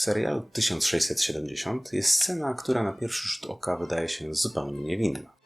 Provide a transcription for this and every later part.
W serialu 1670 jest scena, która na pierwszy rzut oka wydaje się zupełnie niewinna.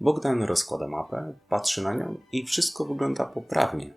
Bogdan rozkłada mapę, patrzy na nią i wszystko wygląda poprawnie.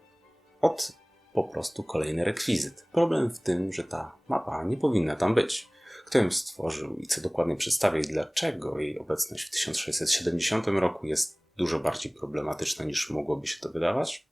Od po prostu kolejny rekwizyt. Problem w tym, że ta mapa nie powinna tam być. Kto ją stworzył i co dokładnie przedstawia i dlaczego jej obecność w 1670 roku jest dużo bardziej problematyczna niż mogłoby się to wydawać?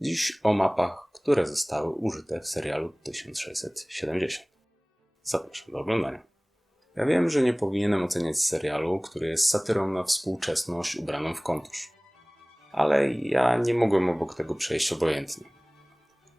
Dziś o mapach, które zostały użyte w serialu 1670. Zapraszam do oglądania. Ja wiem, że nie powinienem oceniać serialu, który jest satyrą na współczesność ubraną w kontusz. Ale ja nie mogłem obok tego przejść obojętnie.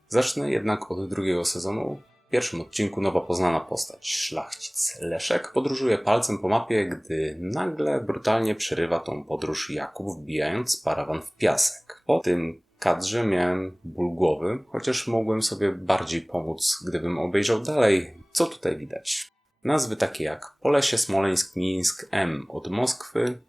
Zacznę jednak od drugiego sezonu. W pierwszym odcinku nowa poznana postać, szlachcic Leszek, podróżuje palcem po mapie, gdy nagle brutalnie przerywa tą podróż Jakub, wbijając parawan w piasek. Po tym kadrze miałem ból głowy, chociaż mogłem sobie bardziej pomóc, gdybym obejrzał dalej, co tutaj widać. Nazwy takie jak Polesie Smoleńsk-Mińsk M od Moskwy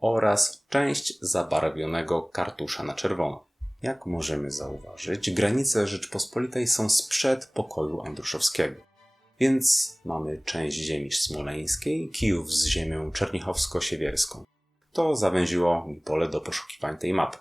oraz część zabarwionego kartusza na czerwono. Jak możemy zauważyć, granice Rzeczpospolitej są sprzed pokoju Andruszowskiego. Więc mamy część ziemi smoleńskiej, Kijów z ziemią czernichowsko-siewierską. To zawęziło mi pole do poszukiwań tej mapy.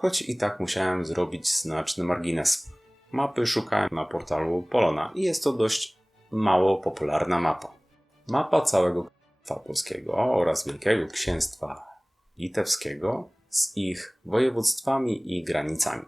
Choć i tak musiałem zrobić znaczny margines. Mapy szukałem na portalu Polona i jest to dość mało popularna mapa. Mapa całego Królestwa Polskiego oraz Wielkiego Księstwa Litewskiego z ich województwami i granicami.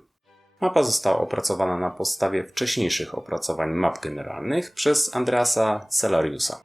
Mapa została opracowana na podstawie wcześniejszych opracowań map generalnych przez Andreasa Celariusa,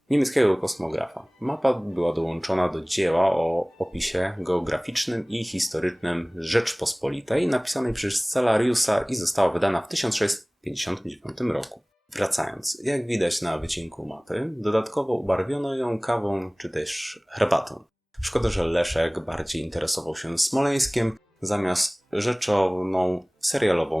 niemieckiego kosmografa. Mapa była dołączona do dzieła o opisie geograficznym i historycznym Rzeczpospolitej, napisanej przez Celariusa i została wydana w 1659 roku. Wracając, jak widać na wycinku mapy, dodatkowo ubarwiono ją kawą czy też herbatą. Szkoda, że Leszek bardziej interesował się Smoleńskiem zamiast rzeczowną, serialową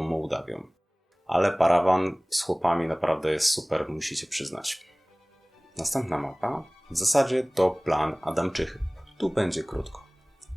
Mołdawią. Ale parawan z chłopami naprawdę jest super, musicie przyznać. Następna mapa w zasadzie to plan Adamczychy. Tu będzie krótko.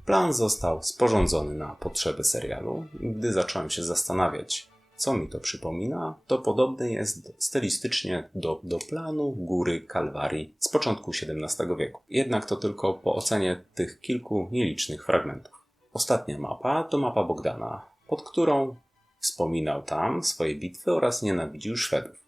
Plan został sporządzony na potrzeby serialu. Gdy zacząłem się zastanawiać, co mi to przypomina, to podobny jest stylistycznie do, do planu góry Kalwarii z początku XVII wieku. Jednak to tylko po ocenie tych kilku nielicznych fragmentów. Ostatnia mapa to mapa Bogdana, pod którą wspominał tam swoje bitwy oraz nienawidził Szwedów.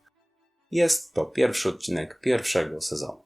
Jest to pierwszy odcinek pierwszego sezonu.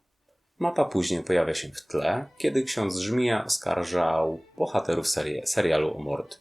Mapa później pojawia się w tle, kiedy ksiądz Żmija oskarżał bohaterów serii, serialu o mord.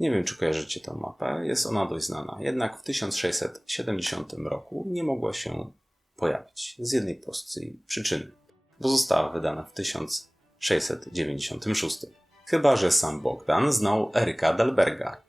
Nie wiem, czy kojarzycie tę mapę, jest ona dość znana, jednak w 1670 roku nie mogła się pojawić z jednej prostej przyczyny, bo została wydana w 1696. Chyba, że sam Bogdan znał Eryka Dalberga,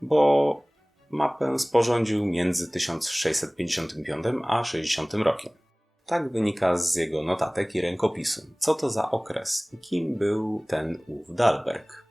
bo mapę sporządził między 1655 a 60 rokiem. Tak wynika z jego notatek i rękopisu. Co to za okres i kim był ten ów Dalberg?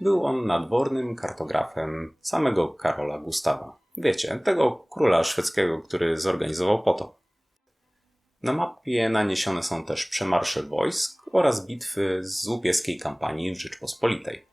Był on nadwornym kartografem samego Karola Gustawa. Wiecie, tego króla szwedzkiego, który zorganizował potop. Na mapie naniesione są też przemarsze wojsk oraz bitwy z łupieskiej kampanii w Rzeczpospolitej.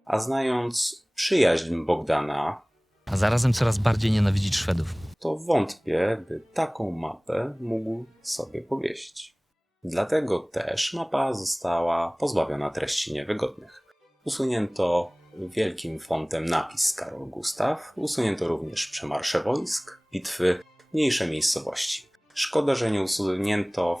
A znając przyjaźń Bogdana, a zarazem coraz bardziej nienawidzić Szwedów. to wątpię, by taką mapę mógł sobie powiesić. Dlatego też mapa została pozbawiona treści niewygodnych. Usunięto wielkim fontem napis Karol Gustaw, usunięto również przemarsze wojsk, bitwy, mniejsze miejscowości. Szkoda, że nie usunięto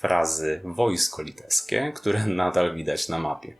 frazy wojsko litewskie, które nadal widać na mapie.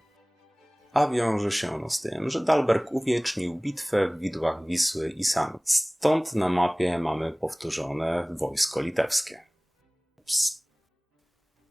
A wiąże się ono z tym, że Dalberg uwiecznił bitwę w widłach Wisły i Sami. Stąd na mapie mamy powtórzone wojsko litewskie.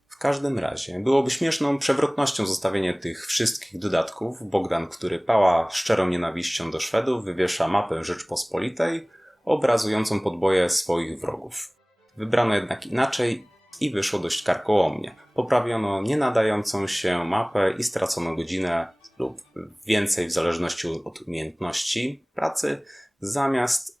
W każdym razie byłoby śmieszną przewrotnością zostawienie tych wszystkich dodatków. Bogdan, który pała szczerą nienawiścią do Szwedów, wywiesza mapę Rzeczpospolitej, obrazującą podboje swoich wrogów. Wybrano jednak inaczej i wyszło dość karkołomnie. Poprawiono nienadającą się mapę i stracono godzinę lub więcej w zależności od umiejętności pracy, zamiast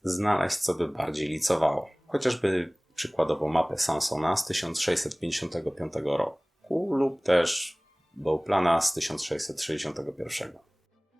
znaleźć co by bardziej licowało. Chociażby przykładowo mapę Sansona z 1655 roku lub też Bauplana z 1661.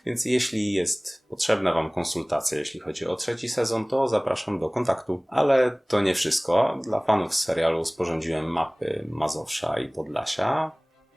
Więc jeśli jest potrzebna Wam konsultacja, jeśli chodzi o trzeci sezon, to zapraszam do kontaktu. Ale to nie wszystko. Dla fanów serialu sporządziłem mapy Mazowsza i Podlasia,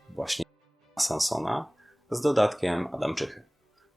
właśnie Sansona, z dodatkiem Adamczychy.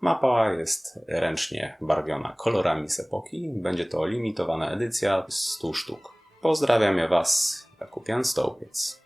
Mapa jest ręcznie barwiona kolorami z epoki. Będzie to limitowana edycja 100 sztuk. Pozdrawiam ja Was, Jakub Jan Stołpiec.